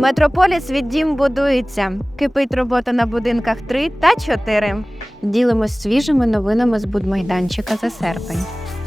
Метрополіс від дім будується. Кипить робота на будинках 3 та 4. Ділимось свіжими новинами з будмайданчика за серпень.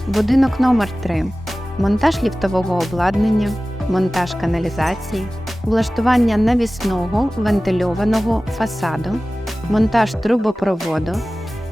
Будинок номер 3 монтаж ліфтового обладнання, монтаж каналізації, влаштування навісного вентильованого фасаду, монтаж трубопроводу,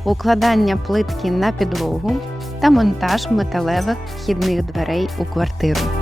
укладання плитки на підлогу та монтаж металевих вхідних дверей у квартиру.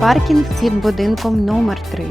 Паркінг під будинком номер 3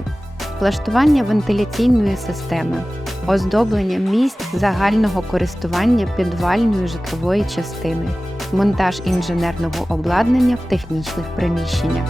влаштування вентиляційної системи, оздоблення місць загального користування підвальної житлової частини, монтаж інженерного обладнання в технічних приміщеннях.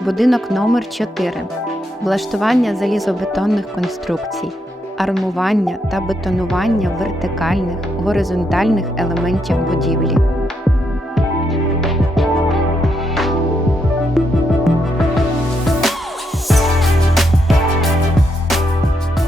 Будинок номер 4 влаштування залізобетонних конструкцій, армування та бетонування вертикальних, горизонтальних елементів будівлі.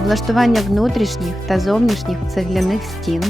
Влаштування внутрішніх та зовнішніх цегляних стін,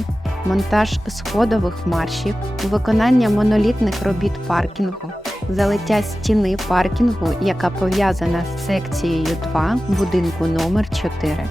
монтаж сходових маршів, виконання монолітних робіт паркінгу, залиття стіни паркінгу, яка пов'язана з секцією 2 будинку номер 4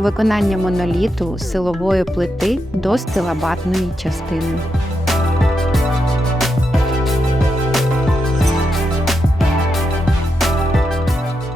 виконання моноліту силової плити до стилабатної частини.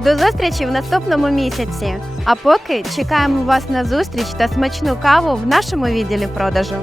До зустрічі в наступному місяці. А поки чекаємо вас на зустріч та смачну каву в нашому відділі продажу.